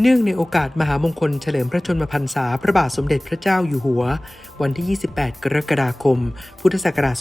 เนื่องในโอกาสมหามงคลเฉลิมพระชนมพรรษาพระบาทสมเด็จพระเจ้าอยู่หัว วันที่ 28 กรกฎาคม พุทธศักราช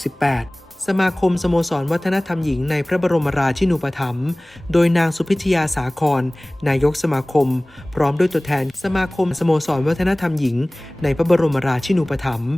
2568 สมาคมสโมสรวัฒนธรรมหญิงในพระบรมราชินูปถัมภ์โดยนางสุพิชยาสาคร นายกสมาคม พร้อมด้วยตัวแทนสมาคมสโมสรวัฒนธรรมหญิง ในพระบรมราชินูปถัมภ์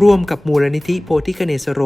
ร่วมกับมูลนิธิโพธิกเนสโร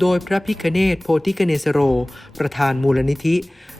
โดยพระพิคเนตโพธิกเนสโร ประธานมูลนิธิ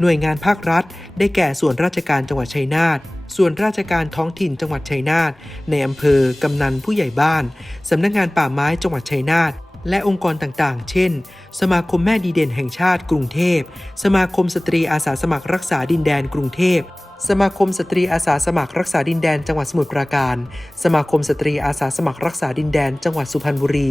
หน่วยงานภาครัฐ ได้แก่ส่วนราชการจังหวัดชัยนาทส่วนราชการท้องถิ่นจังหวัดชัยนาทในอำเภอกำนันผู้ใหญ่บ้าน สำนักงานป่าไม้จังหวัดชัยนาทและองค์กรต่างๆ เช่น สมาคมแม่ดีเด่นแห่งชาติกรุงเทพ สมาคมสตรีอาสาสมัครรักษาดินแดนกรุงเทพ สมาคมสตรีอาสาสมัครรักษาดินแดนจังหวัดสมุทรปราการ สมาคมสตรีอาสาสมัครรักษาดินแดนจังหวัดสุพรรณบุรี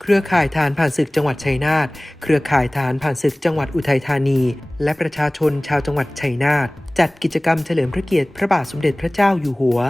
เครือข่ายทารผ่านศึกจังหวัดชัยนาท เครือข่ายทารผ่านศึกจังหวัดอุทัยธานี และประชาชนชาวจังหวัดชัยนาท จัดกิจกรรมเฉลิมพระเกียรติพระบาทสมเด็จพระเจ้าอยู่หัว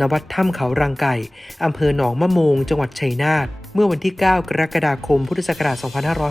ณ วัดถ้ำเขารังไก่ อำเภอหนองมะโมง จังหวัดชัยนาท เมื่อวันที่ 9 กรกฎาคม พุทธศักราช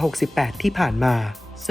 2568 ที่ผ่านมา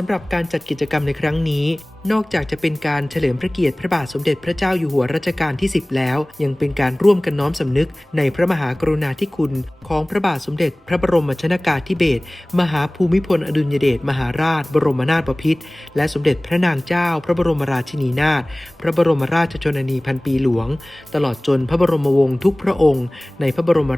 สำหรับการจัดกิจกรรมในครั้งนี้ นอกจากจะเป็นการเฉลิมพระเกียรติพระบาทสมเด็จพระเจ้าอยู่หัวรัชกาลที่ 10 แล้ว ยังเป็นการร่วมกันน้อมสำนึกในพระมหากรุณาธิคุณ ของพระบาทสมเด็จ พระบรมชนากาธิเบศรมหาภูมิพลอดุลยเดชมหาราช บรมนาถบพิตรและสมเด็จพระนางเจ้า พระบรมราชินีนาถพระบรมราชชนนีพันปีหลวง ตลอดจนพระบรมวงศ์ทุกพระองค์ ในพระบรม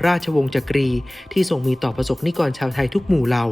ราชวงศ์จักรี ที่ทรงมีต่อประสบนิกรชาวไทยทุกหมู่เหล่า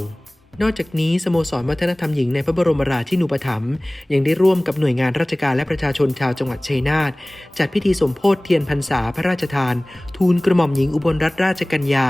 นอกจากนี้สโมสรวัฒนธรรมหญิงในพระบรมราชินูปถัมภ์ยังได้ร่วมกับหน่วยงานราชการและประชาชนชาวจังหวัดชัยนาทจัดพิธีสมโพธิเทียนพรรษาพระราชทาน ทูลกระหม่อมหญิงอุบลรัตนราชกัญญา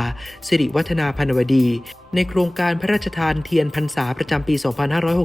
สิริวัฒนาพันวดี ในโครงการพระราชทานเทียนพรรษาประจำปี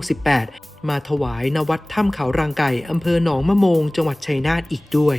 2568 มาถวายณวัดถ้ำเขารังไก่อำเภอหนองมะโมง จังหวัดชัยนาทอีกด้วย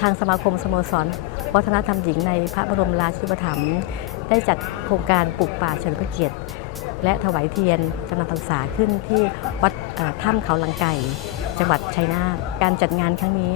ทางสมาคมสโมสร วัฒนธรรมหญิงในพระบรมราชูปถัมภ์ได้จัดโครงการปลูกป่าเฉลิมพระเกียรติ และถวายเทียนจำนำพรรษาขึ้นที่วัดถ้ำเขาลังไก่ จังหวัดชัยนาทการจัดงานครั้งนี้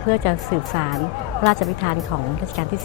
เพื่อจะสืบสารพระราชบิทานของรัชกาลที่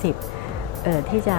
10 ที่จะ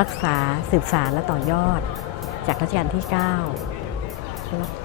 รักษาสืบสารและต่อยอด จากรัชกาลที่9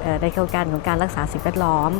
เอ่อในโครงการของการรักษาสิ่งแวดล้อม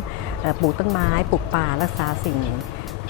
ปลูกต้นไม้ปลูกป่ารักษาสิ่ง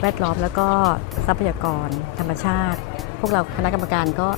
แวดล้อมแล้วก็ทรัพยากรธรรมชาติ พวกเราคณะกรรมการก็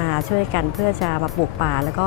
มาช่วยกันเพื่อจะมาปลูกป่า แล้วก็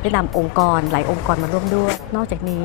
ได้นำองค์กรหลายองค์กรมาร่วมด้วย นอกจากนี้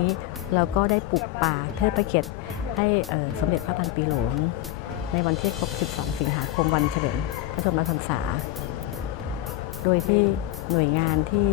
เราก็ได้ปลูกป่าเทิดพระเกียรติให้สมเด็จพระพันปีหลวงในวันที่ครบ 12 สิงหาคมวันเฉลิมพระชนมพรรษา โดยที่หน่วยงานที่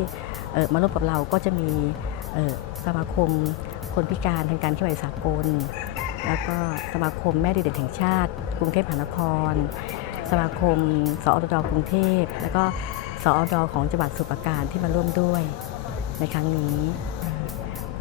มาร่วมกับเราก็จะมีสมาคมคนพิการทางการเคลื่อนไหวสากล แล้วก็สมาคมแม่ดีเด่นแห่งชาติ กรุงเทพมหานคร สมาคมสอดดกรุงเทพ แล้วก็สอดของจังหวัดสุพรปราการที่มาร่วมด้วยในครั้งนี้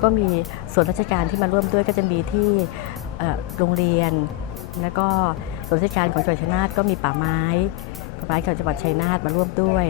ก็มีส่วนราชการที่มาร่วมด้วยก็จะมีที่โรงเรียน แล้วก็ส่วนราชการของจังหวัดชัยนาทก็มีป่าไม้ป่าไม้ของจังหวัดชัยนาทมาร่วมด้วย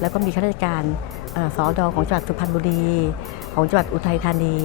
แล้วก็มีข้าราชการอ่อสอดของจังหวัดสุพรรณบุรี ของจังหวัดอุทัยธานี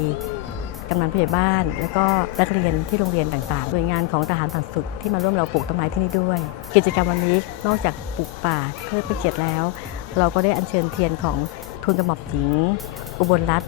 กำนันผู้ใหญ่บ้าน แล้วก็นักเรียนที่โรงเรียนต่างๆหน่วยงานของทหารผ่านศึกที่มาร่วมเราปลูกต้นไม้ที่นี่ด้วย กิจกรรมวันนี้นอกจากปลูกป่าเพื่อประเกียรติแล้ว เราก็ได้อัญเชิญเทียนของทูลกระหม่อมหญิง อุบลรัตน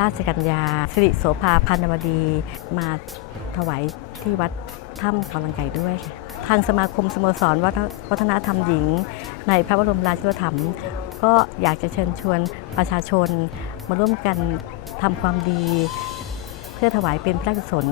ราชกัญญาสิริโสภาพันวดี มาถวายที่วัดถ้ำเขาลังไก่ด้วย ทางสมาคมสโมสรวัฒนวัฒนธรรมหญิง ในพระบรมราชูปถัมภ์ก็อยากจะเชิญชวนประชาชนมาร่วมกันทำความดี เพื่อถวายเป็นพระกุศล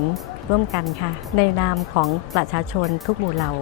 ร่วมกันค่ะ ในนามของประชาชนทุกหมู่เหล่า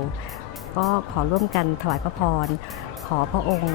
ก็ขอร่วมกันถวายพระพร ขอพระองค์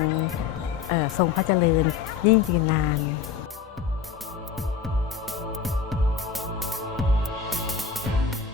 ทรงพระเจริญยิ่งยืนนาน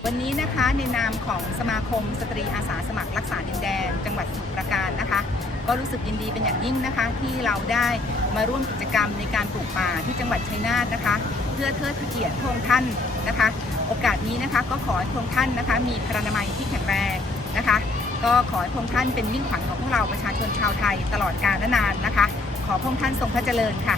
วันนี้นะคะในนามของสมาคมสตรีอาสาสมัครรักษาดินแดน จังหวัดสมุทรปราการนะคะ ก็รู้สึกยินดีเป็นอย่างยิ่งนะคะ ที่เราได้มาร่วมกิจกรรมในการปลูกป่าที่จังหวัดชัยนาทนะคะ พื่อเทิดพระเกียรติพระองค์ท่านนะคะ โอกาสนี้นะคะก็ขอให้พระองค์ท่านนะคะมีพระนามัยที่แข็งแรงนะคะ ก็ขอให้พระองค์ท่านเป็นมิ่งขวัญของพวกเราประชาชนชาวไทยตลอดกาลและนานนะคะ ขอพระองค์ท่านทรงพระเจริญค่ะ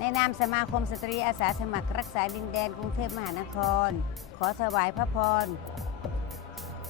ในนามสมาคมสตรีอาสาสมัครรักษาดินแดนกรุงเทพมหานคร ขอถวายพระพร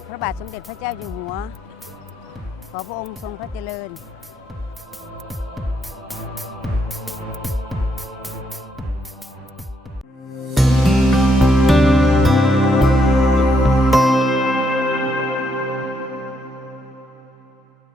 พระบาทสมเด็จพระเจ้าอยู่หัว ขอพระองค์ทรงพระเจริญ